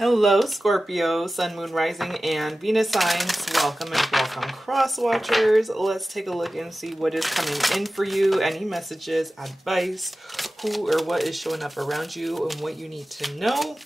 Hello, Scorpio, Sun, Moon, Rising, and Venus signs. Welcome and welcome, cross watchers. Let's take a look and see what is coming in for you. Any messages, advice, who or what is showing up around you, and what you need to know.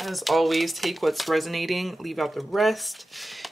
As always, take what's resonating, leave out the rest.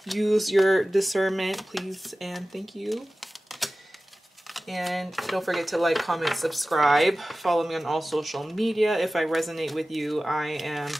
Use your discernment, please, and thank you. And don't forget to like, comment, subscribe. Follow me on all social media. If I resonate with you, I am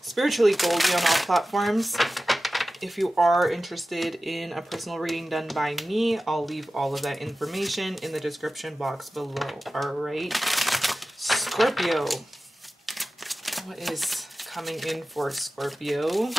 spiritually Goldie on all platforms. If you are interested in a personal reading done by me, I'll leave all of that information in the description box below. All right. Scorpio. What is coming in for Scorpio?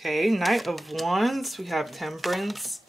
Okay, Knight of Wands. We have Temperance,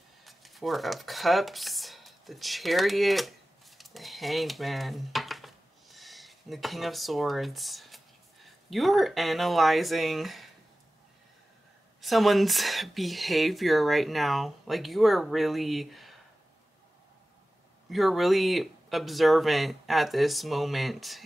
Four of Cups, the Chariot, the Hanged Man, and the King of Swords. You are analyzing someone's behavior right now. Like you are really, you're really observant at this moment.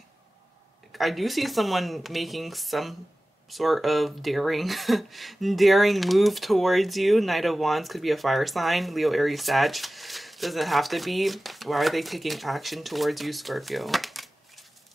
I do see someone making some sort of daring daring move towards you. Knight of Wands could be a fire sign. Leo, Aries, Sag. Doesn't have to be. Why are they taking action towards you, Scorpio?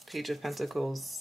Page of Pentacles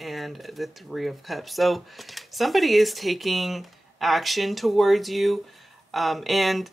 and the Three of Cups. So somebody is taking action towards you. Um, and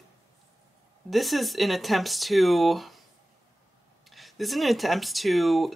this is in attempts to this is in attempts to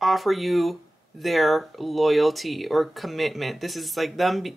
offer you their loyalty or commitment. This is like them be,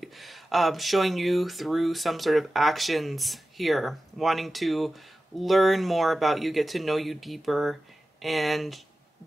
um, showing you through some sort of actions here, wanting to learn more about you, get to know you deeper, and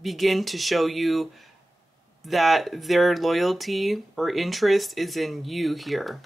begin to show you that their loyalty or interest is in you here.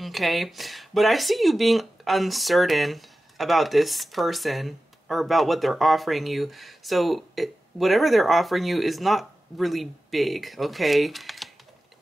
Okay, but I see you being uncertain about this person or about what they're offering you. So, it, whatever they're offering you is not really big, okay?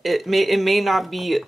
It may it may not be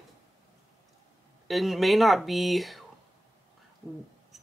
it may not be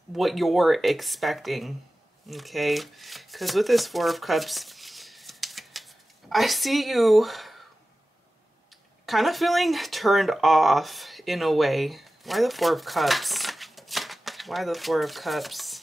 what you're expecting, okay? Cuz with this 4 of cups I see you kind of feeling turned off in a way. Why the Four of Cups? Why the Four of Cups?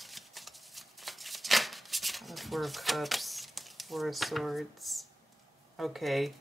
The Four of Cups, Four of Swords. Okay.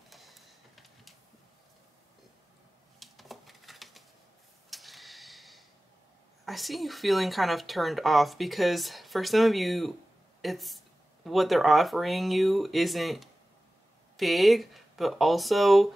I see you feeling kind of turned off because for some of you, it's what they're offering you isn't big, but also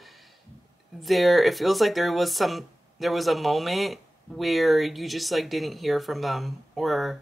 there, it feels like there was some, there was a moment where you just like didn't hear from them or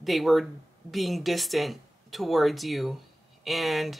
they were being distant towards you. And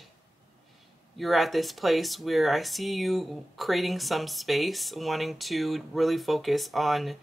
you're at this place where I see you creating some space, wanting to really focus on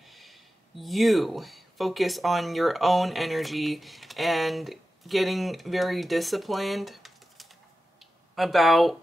you, focus on your own energy, and getting very disciplined about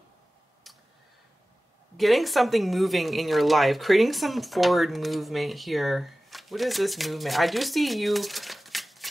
getting something moving in your life, creating some forward movement here. What is this movement? I do see you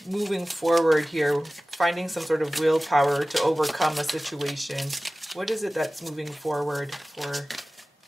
moving forward here, finding some sort of willpower to overcome a situation. What is it that's moving forward for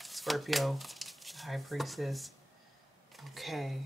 Scorpio, The High Priestess? Okay.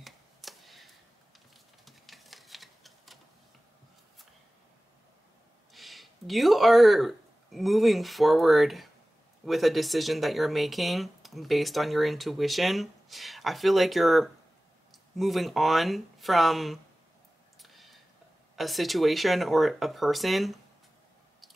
You are moving forward with a decision that you're making based on your intuition. I feel like you're moving on from a situation or a person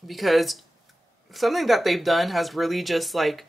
because something that they've done has really just like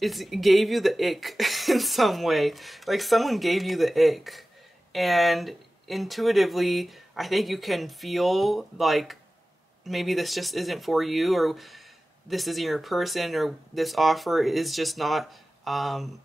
it gave you the ick in some way like someone gave you the ick and intuitively i think you can feel like maybe this just isn't for you or this isn't your person or this offer is just not um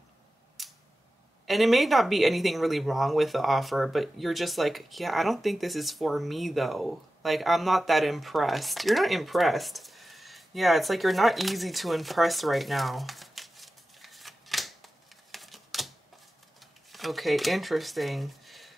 and it may not be anything really wrong with the offer but you're just like yeah i don't think this is for me though like, I'm not that impressed. You're not impressed. Yeah, it's like you're not easy to impress right now. Okay, interesting.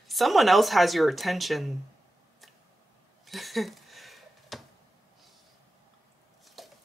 Someone else has your attention.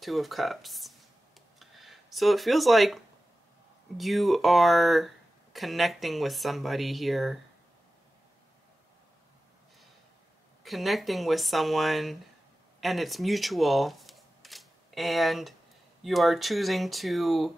Two of Cups. So it feels like you are connecting with somebody here. Connecting with someone and it's mutual and you are choosing to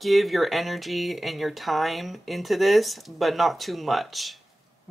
give your energy and your time into this, but not too much.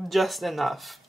Just enough.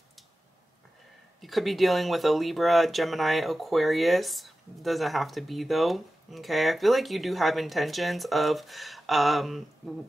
You could be dealing with a Libra, Gemini, Aquarius. Doesn't have to be though. Okay, I feel like you do have intentions of um,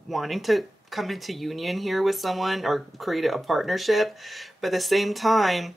wanting to come into union here with someone or create a partnership, but at the same time,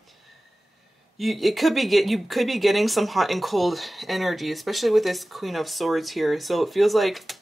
you it could be get you could be getting some hot and cold energy, especially with this Queen of Swords here. So it feels like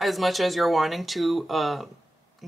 as much as you're wanting to uh,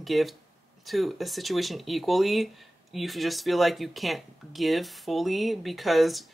give to a situation equally, you just feel like you can't give fully because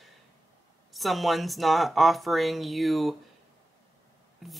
someone's not offering you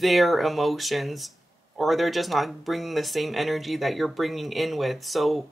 their emotions or they're just not bringing the same energy that you're bringing in with. So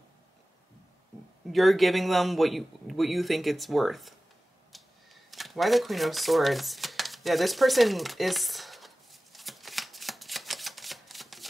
you're giving them what you what you think it's worth. Why the Queen of Swords? Yeah, this person is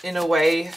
in a way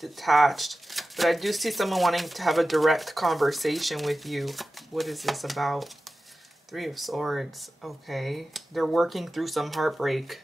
detached. But I do see someone wanting to have a direct conversation with you. What is this about? Three of Swords. Okay. They're working through some heartbreak.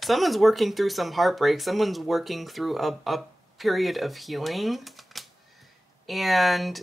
Someone's working through some heartbreak. Someone's working through a, a period of healing. And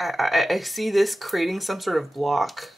I, I, I see this creating some sort of block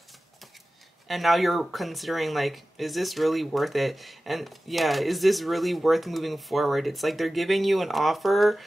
and now you're considering like is this really worth it and yeah is this really worth moving forward it's like they're giving you an offer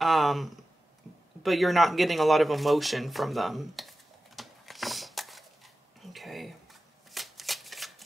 um but you're not getting a lot of emotion from them okay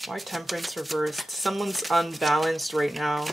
why temperance reversed someone's unbalanced right now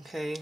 okay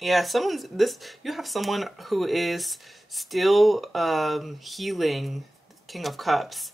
yeah someone's this you have someone who is still um, healing King of Cups.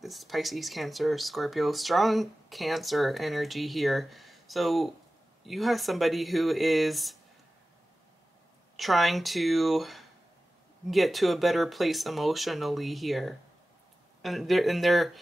This is Pisces, Cancer, Scorpio. Strong Cancer energy here. So you have somebody who is trying to get to a better place emotionally here. And they're, and they're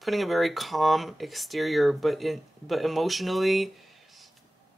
putting a very calm exterior, but in but emotionally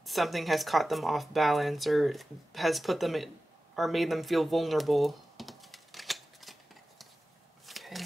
something has caught them off balance or has put them in, or made them feel vulnerable. Okay.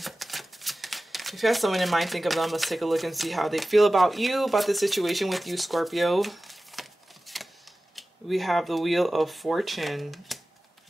If you have someone in mind, think of them. Let's take a look and see how they feel about you, about the situation with you, Scorpio. We have the Wheel of Fortune,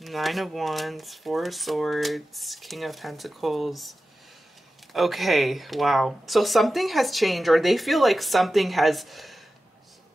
Nine of Wands, Four of Swords, King of Pentacles. Okay, wow. So something has changed, or they feel like something has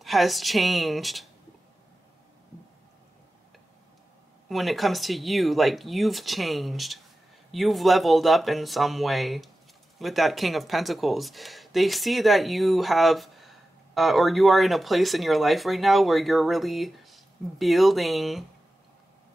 has changed when it comes to you. Like you've changed. You've leveled up in some way with that King of Pentacles. They see that you have, uh, or you are in a place in your life right now where you're really building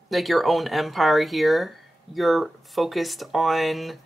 like your own empire here. You're focused on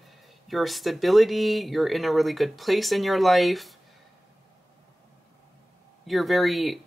your stability. You're in a really good place in your life you're very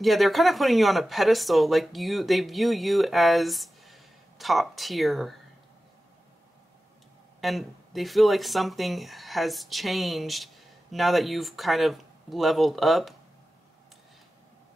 yeah they're kind of putting you on a pedestal like you they view you as top tier and they feel like something has changed now that you've kind of leveled up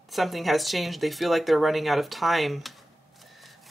something has changed they feel like they're running out of time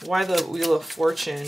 why the wheel of fortune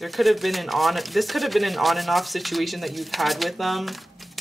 There could have been an on, this could have been an on and off situation that you've had with them.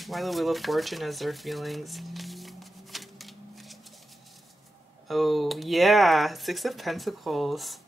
Why the Wheel of Fortune as their feelings? Oh, yeah, Six of Pentacles.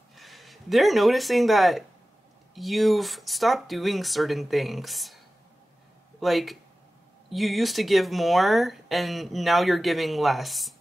They're noticing that you've stopped doing certain things. Like, you used to give more and now you're giving less.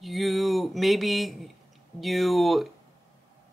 You, maybe you,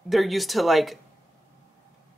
they're used to like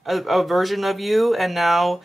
a, a version of you and now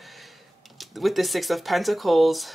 with the six of pentacles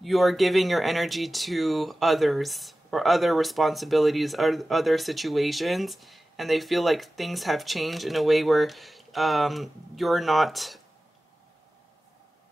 you're giving your energy to others or other responsibilities or other situations and they feel like things have changed in a way where um, you're not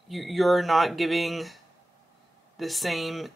you, you're not giving the same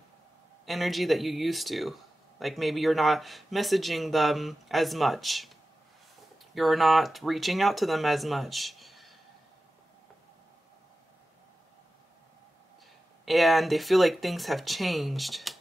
energy that you used to Like maybe you're not messaging them as much. You're not reaching out to them as much. And they feel like things have changed.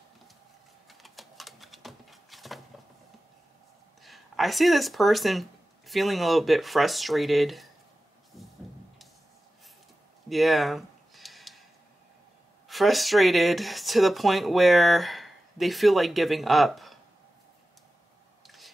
I see this person feeling a little bit frustrated. Yeah. Frustrated to the point where they feel like giving up.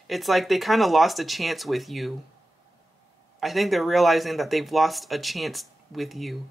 It's like they kind of lost a chance with you. I think they're realizing that they've lost a chance with you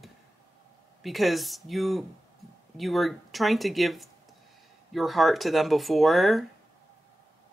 because you you were trying to give your heart to them before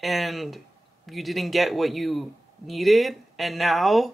and you didn't get what you needed and now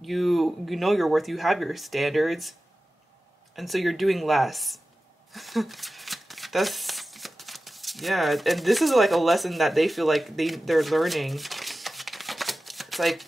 you you know your worth you have your standards and so you're doing less that's yeah, and this is like a lesson that they feel like they they're learning. It's like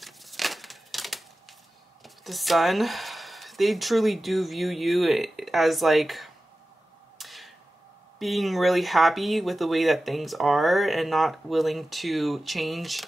the sun, they truly do view you as like being really happy with the way that things are and not willing to change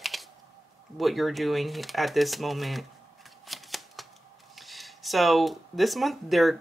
what you're doing at this moment. So this month they're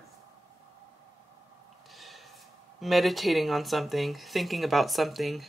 meditating on something, thinking about something.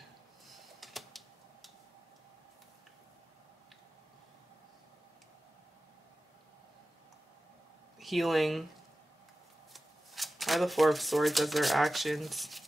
Healing. I the Four of Swords as their actions.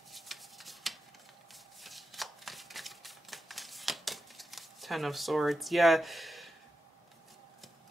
Ten of Swords. Yeah.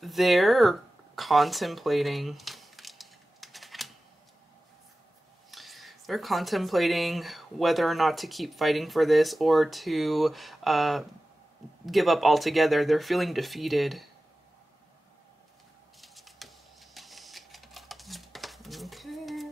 They're contemplating they're contemplating whether or not to keep fighting for this or to uh, give up altogether. They're feeling defeated. Okay.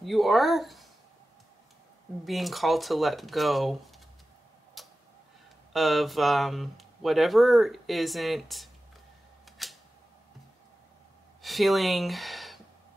You are being called to let go of um, whatever isn't feeling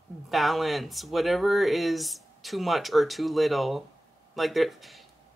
balance, whatever is too much or too little, like they're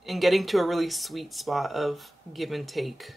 in getting to a really sweet spot of give and take.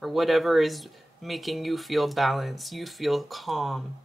Or whatever is making you feel balanced, you feel calm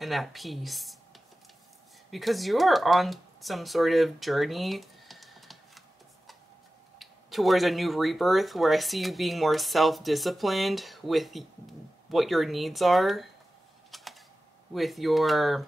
and at peace. Because you're on some sort of journey towards a new rebirth where I see you being more self disciplined with what your needs are with your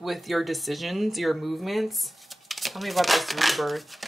with your decisions, your movements. Tell me about this rebirth.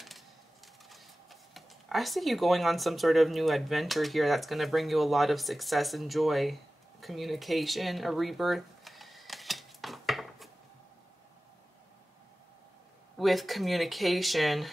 I see you going on some sort of new adventure here that's going to bring you a lot of success and joy. Communication, a rebirth. With communication,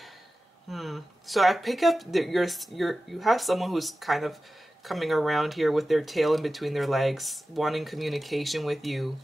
hmm. So I pick up that you're, you're, you have someone who's kind of coming around here with their tail in between their legs, wanting communication with you.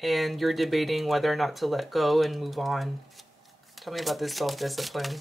And you're debating whether or not to let go and move on. Tell me about this self-discipline.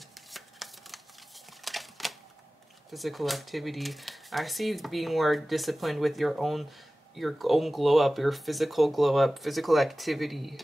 Physical activity. I see being more disciplined with your own your own glow up, your physical glow up, physical activity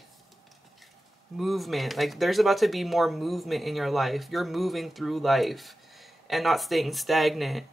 movement. Like there's about to be more movement in your life. You're moving through life and not staying stagnant.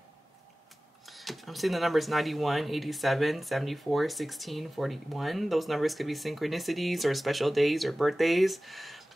I'm seeing the numbers 91, 87, 74, 16, 41. Those numbers could be synchronicities or special days or birthdays.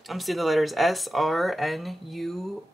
I'm seeing the letters S, R, N, U,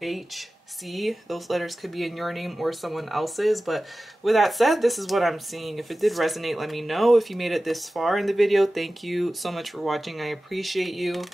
H, C. Those letters could be in your name or someone else's. But with that said, this is what I'm seeing. If it did resonate, let me know. If you made it this far in the video, thank you so much for watching. I appreciate you.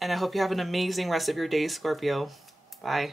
And I hope you have an amazing rest of your day, Scorpio. Bye.